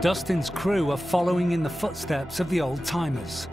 Dustin's crew are following in the footsteps of the old timers,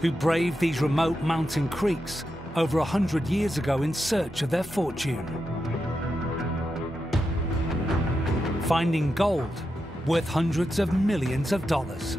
who braved these remote mountain creeks over a hundred years ago in search of their fortune. Finding gold worth hundreds of millions of dollars.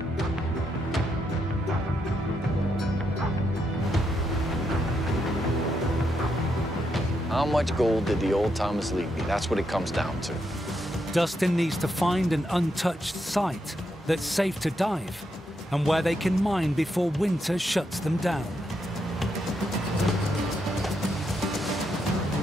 How much gold did the old timers leave me? That's what it comes down to. Dustin needs to find an untouched site that's safe to dive and where they can mine before winter shuts them down.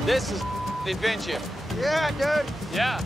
This is the adventure. Yeah, dude. Yeah.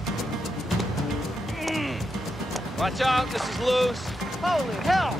Mm. Watch out, this is loose. Holy hell.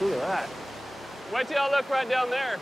Look at that. Wait till I look right down there.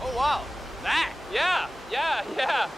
Oh, wow. That. Yeah, yeah, yeah.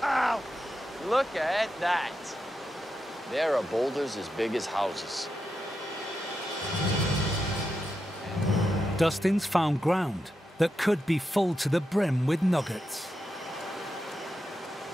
Wow. Look at that. There are boulders as big as houses. Dustin's found ground that could be full to the brim with nuggets.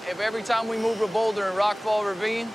If every time we move a boulder in Rockfall Ravine,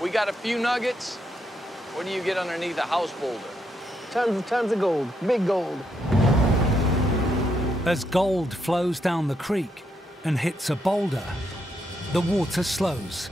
we got a few nuggets, what do you get underneath a house boulder? Tons and tons of gold, big gold. As gold flows down the creek and hits a boulder, the water slows.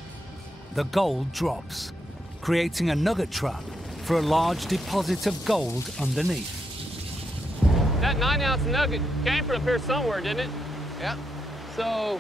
The gold drops, creating a nugget trap for a large deposit of gold underneath. That nine ounce nugget came from up here somewhere, didn't it? Yeah. So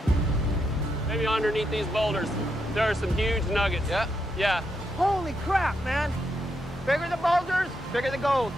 maybe underneath these boulders, there are some huge nuggets. Yeah. Yeah. Holy crap, man. Bigger the boulders, bigger the gold.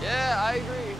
Yeah, I agree.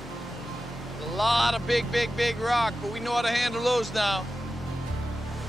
A lot of big, big, big rock, but we know how to handle those now.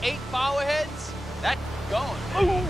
Eight power heads? That's going.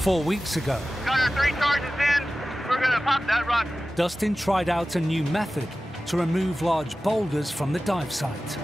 Four weeks ago, Got our three charges in. We're gonna pop that rock. Dustin tried out a new method to remove large boulders from the dive site.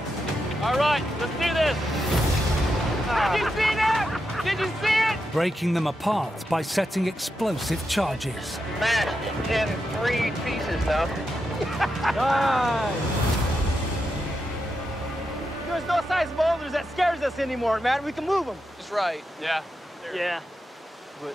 All right, let's do this. Did you see that? Did you see it? breaking them apart by setting explosive charges. Smashed in three pieces, though. Nice. There's no size boulders that scares us anymore, man. We can move them. That's right. Yeah. Yeah. But,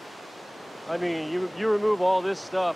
I mean, you, you remove all this stuff,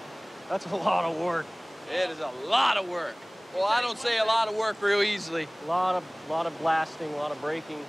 that's a lot of work. It is a lot of work. Well, I don't say a lot of work real easily. A lot of, lot of blasting, a lot of breaking.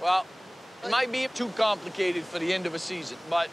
Well, it might be too complicated for the end of a season, but,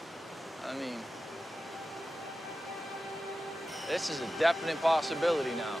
I mean, this is a definite possibility now.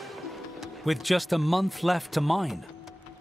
With just a month left to mine,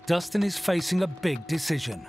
Dustin is facing a big decision.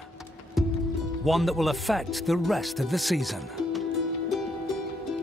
One that will affect the rest of the season.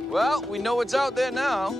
Well, we know what's out there now.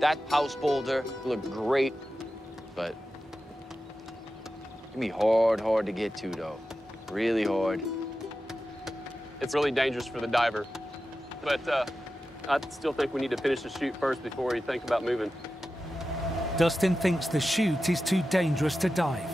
That house boulder looked great, but it'd be hard, hard to get to, though. Really hard. It's really dangerous for the diver. But uh, I still think we need to finish the chute first before we think about moving. Dustin thinks the chute is too dangerous to dive,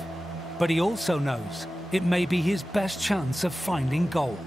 but he also knows it may be his best chance of finding gold.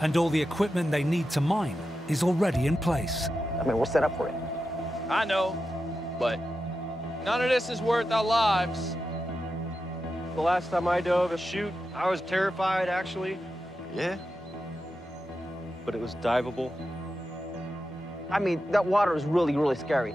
And all the equipment they need to mine is already in place. I mean, we're set up for it. I know, but none of this is worth our lives. The last time I dove a chute, I was terrified, actually, Yeah? but it was diveable. I mean, that water is really, really scary.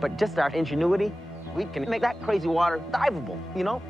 But just our ingenuity, we can make that crazy water diveable, you know?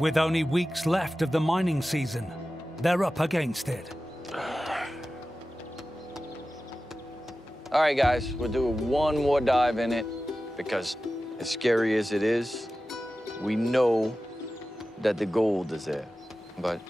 With only weeks left of the mining season, they're up against it. All right, guys, we'll do one more dive in it because as scary as it is, we know that the gold is there. But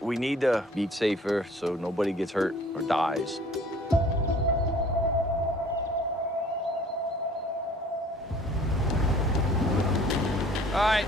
we need to be safer so nobody gets hurt or dies. All right,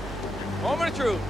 moment of truth.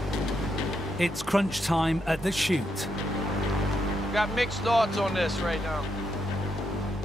It's crunch time at the chute. Got mixed thoughts on this right now.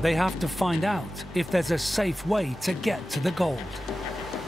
They have to find out if there's a safe way to get to the gold.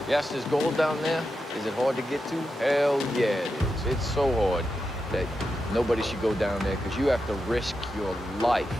Yes, there's gold down there. Is it hard to get to? Hell yeah, it is. It's so hard that nobody should go down there because you have to risk your life.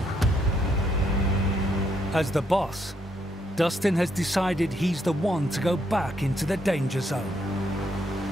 As the boss, Dustin has decided he's the one to go back into the danger zone.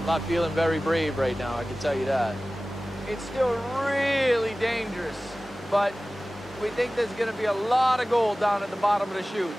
I'm not feeling very brave right now, I can tell you that. it's still really dangerous, but we think there's gonna be a lot of gold down at the bottom of the chute.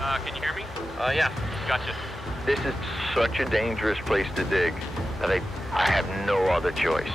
Uh, can you hear me? Uh, yeah. Gotcha. This is such a dangerous place to dig that I, I have no other choice.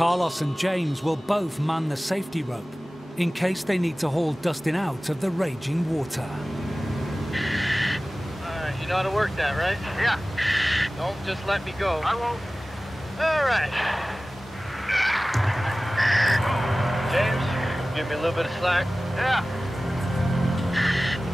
Carlos and James will both man the safety rope in case they need to haul Dustin out of the raging water. Uh, you know how to work that, right? Yeah. Don't just let me go. I won't. All right. James, give me a little bit of slack. Yeah.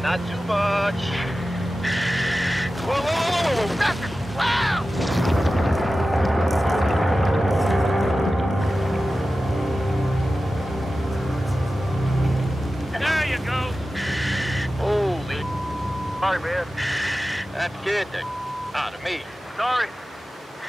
Not too much. Whoa, whoa, whoa, whoa, whoa. Wow! Sorry, man. That's good. the out of me. Sorry.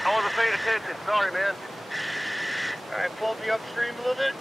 I wasn't paying attention. Sorry, man. All right, pull me upstream a little bit.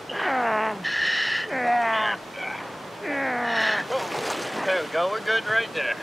Oh, there we go. We're good right there.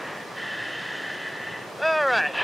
All right.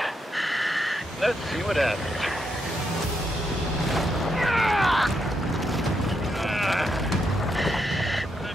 Let's see what happens.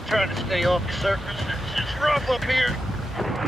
Trying to stay off the surface. It's just rough up here.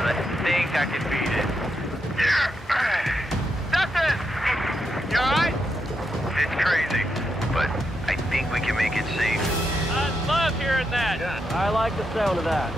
I think I can beat it. Dustin! You alright? It's crazy, but I think we can make it safe. I love hearing that. I like the sound of that.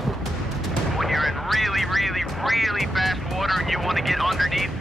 When you're in really, really, really fast water and you want to get underneath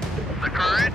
the current,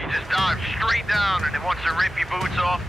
you just dive straight down and it wants to rip your boots off.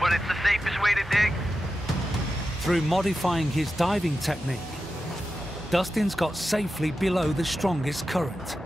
But it's the safest way to dig. Through modifying his diving technique, Dustin's got safely below the strongest current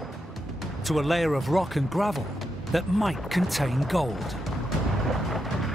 to a layer of rock and gravel that might contain gold.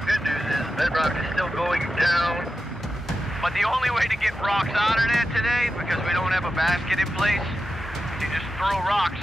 Good news is bedrock is still going down. But the only way to get rocks out of there today, because we don't have a basket in place, you just throw rocks.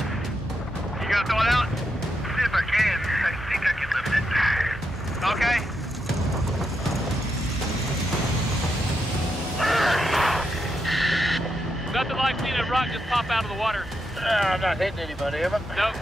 You gonna throw it out? See If I can. I think I can lift it. Okay. Nothing like seeing a rock just pop out of the water. Ah, I'm not hitting anybody, am I? Nope.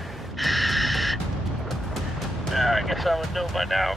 Ah, I guess I would know by now.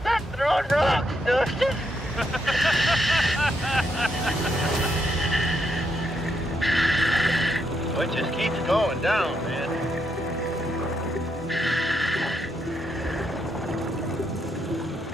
Stop throwing rocks, Dustin. Well, it just keeps going down, man.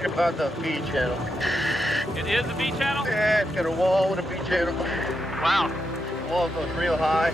About the feed channel? It is a V channel? Yeah, it's got a wall with a V channel. Wow. The wall goes real high.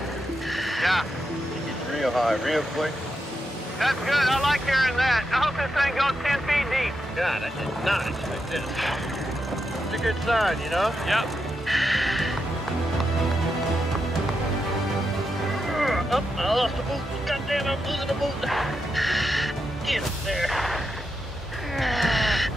Yeah. It gets real high real quick. That's good. I like hearing that. I hope this thing goes 10 feet deep. God, I did not expect this. It's a good sign, you know? Yep. Oh, I lost the boot. God damn, I'm losing the boot. Get up there.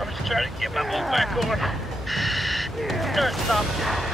I'm just trying to get my boot back on. Stop.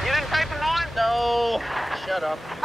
You didn't tape them on? No. Shut up.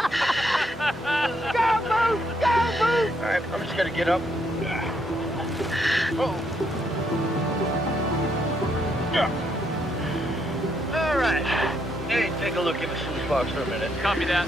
Go, Boo! Go, Boo! All right, I'm just gonna get up. Oh. Yeah. All right. Hey, take a look in the sluice box for a minute. Copy that.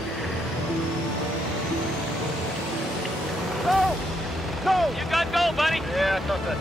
Go! Go! You got gold, buddy. Yeah, I thought that.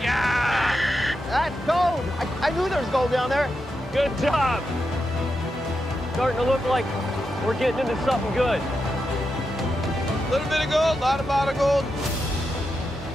Yeah. That's gold! I, I knew there was gold down there. Good job. Starting to look like we're getting into something good. A little bit of gold, a lot amount of gold.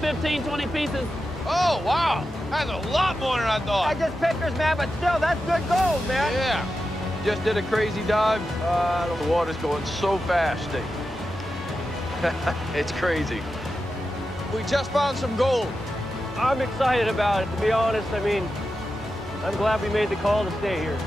15, 20 pieces. Oh, wow. That's a lot more than I thought. I thought. just pictures, man, but still, that's good gold, man. Yeah. Just did a crazy dive. Uh, the water's going so fast. Steve. it's crazy. We just found some gold. I'm excited about it, to be honest. I mean, I'm glad we made the call to stay here.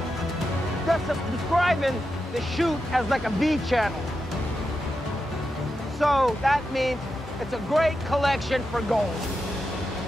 Just describing the chute as like a V channel. So that means it's a great collection for gold.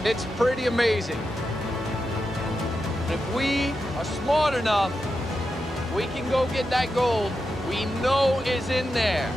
It's pretty amazing. If we are smart enough, we can go get that gold we know is in there.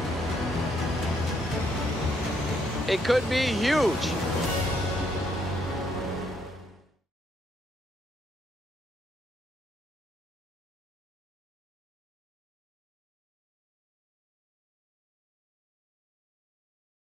It could be huge.